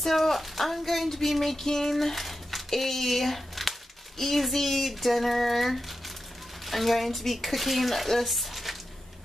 So I'm going to be making a easy dinner. I'm going to be cooking this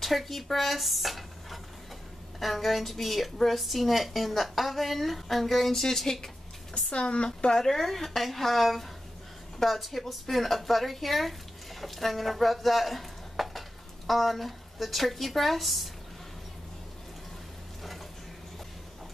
turkey breast. I'm going to be roasting it in the oven. I'm going to take some butter. I have about a tablespoon of butter here. And I'm going to rub that on the turkey breast.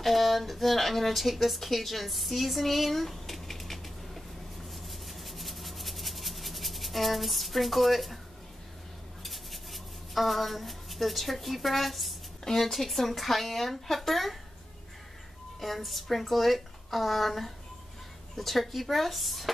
And then I'm going to take this Cajun seasoning and sprinkle it on the turkey breast. I'm going to take some cayenne pepper and sprinkle it on the turkey breast.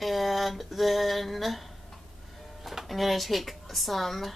And then I'm going to take some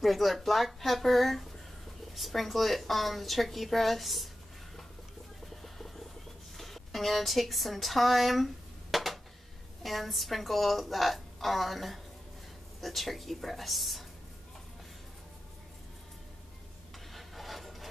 regular black pepper, sprinkle it on the turkey breast. I'm going to take some thyme and sprinkle that on the turkey breast.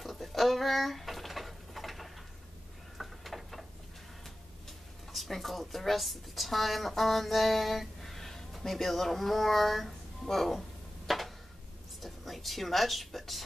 Flip it over. Sprinkle the rest of the thyme on there. Maybe a little more. Whoa too much, but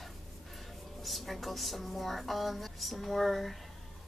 we'll sprinkle some more on. Some more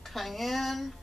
cayenne.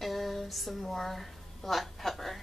And some more black pepper.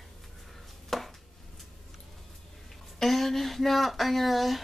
And now I'm gonna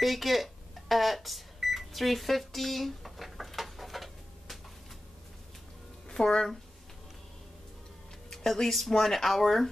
bake it at 350 for at least one hour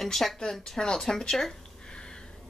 and check the internal temperature.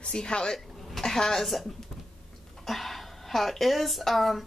See how it has, how it is. Um,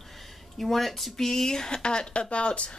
you want it to be at about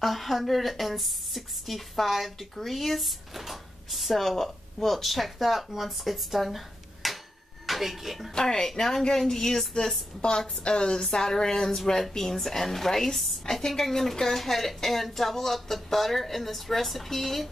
165 degrees. So we'll check that once it's done baking. Alright, now I'm going to use this box of Zatarain's red beans and rice. I think I'm going to go ahead and double up the butter in this recipe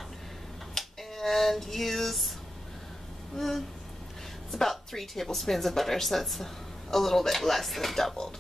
and use mm, it's about three tablespoons of butter so it's a little bit less than doubled.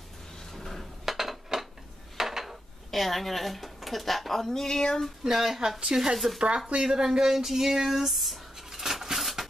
And I'm gonna put that on medium. Now I have two heads of broccoli that I'm going to use.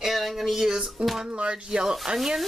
And I'm to use one large yellow onion.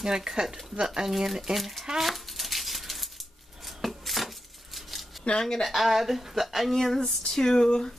I'm to cut the onion in half. Now I'm to add the onions to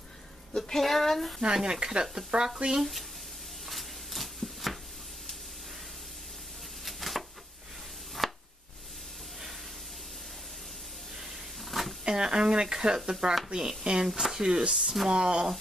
the pan. Now I'm going to cut up the broccoli. And I'm going to cut up the broccoli into small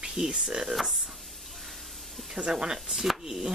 pieces because I want it to be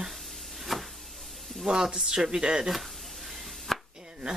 well distributed in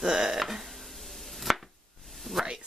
the rice.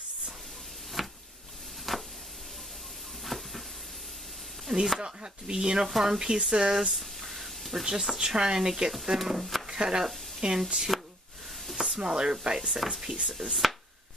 And these don't have to be uniform pieces. We're just trying to get them cut up into smaller bite-sized pieces.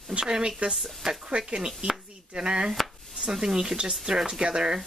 I'm trying to make this a quick and easy dinner. Something you could just throw together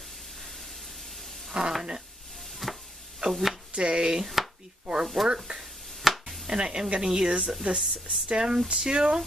on a weekday before work. And I am going to use this stem too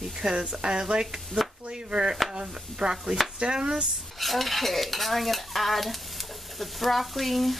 because I like the flavor of broccoli stems. Okay, now I'm going to add the broccoli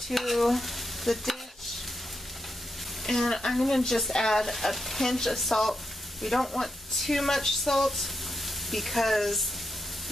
to the dish. And I'm going to just add a pinch of salt. We don't want too much salt because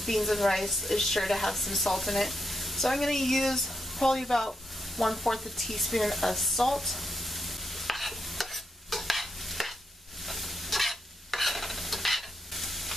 beans and rice is sure to have some salt in it. So I'm going to use probably about one fourth a teaspoon of salt.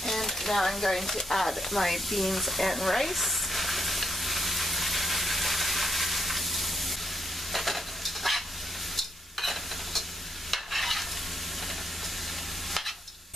And now I'm going to add my beans and rice.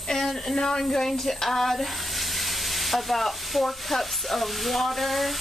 And now I'm going to add about four cups of water.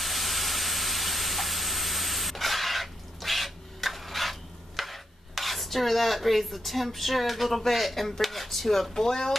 Stir that, raise the temperature a little bit, and bring it to a boil.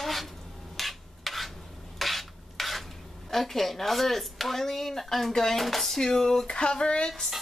Okay, now that it's boiling, I'm going to cover it.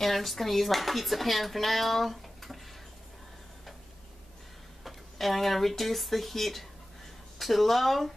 And I'm just going to use my pizza pan for now. And I'm going to reduce the heat to low.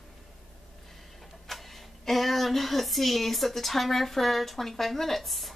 And let's see, set the timer for 25 minutes.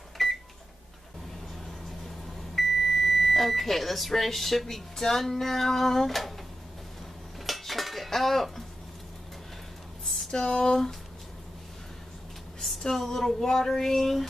Okay, this rice should be done now. Check it out still still a little watery.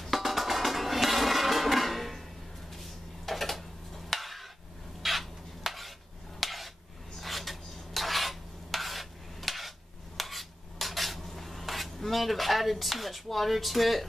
Might have added too much water to it.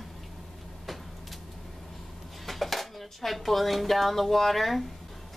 I'm going to try boiling down the water.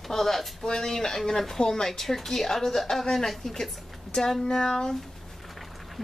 While that's boiling, I'm going to pull my turkey out of the oven. I think it's done now.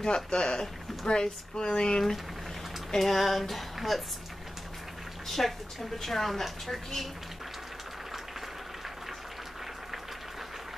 Got the rice boiling and let's check the temperature on that turkey.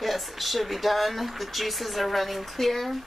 Yes, it should be done. The juices are running clear.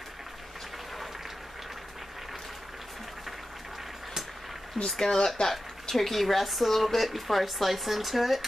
I'm just gonna let that turkey rest a little bit before I slice into it.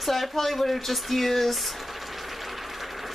So I probably would have just used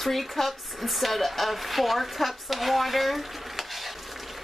three cups instead of four cups of water.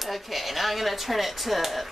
Okay, now I'm gonna turn it to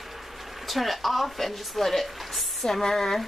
turn it off and just let it simmer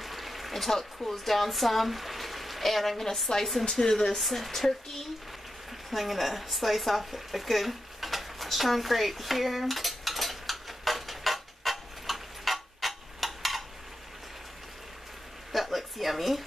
until it cools down some. And I'm gonna slice into this turkey. I'm gonna slice off a good chunk right here. That looks yummy.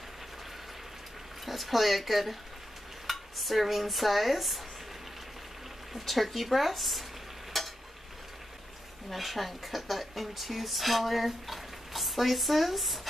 That's probably a good serving size of turkey breast. I'm going to try and cut that into smaller slices.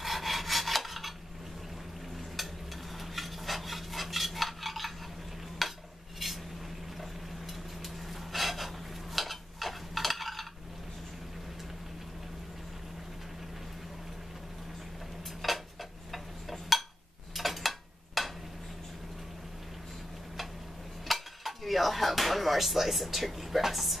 Maybe I'll have one more slice of turkey breast.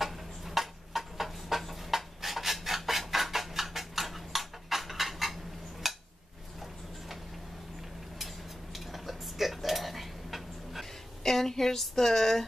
That looks good there. And here's the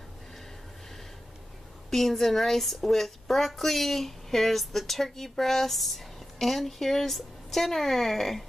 beans and rice with broccoli. Here's the turkey breast. And here's dinner.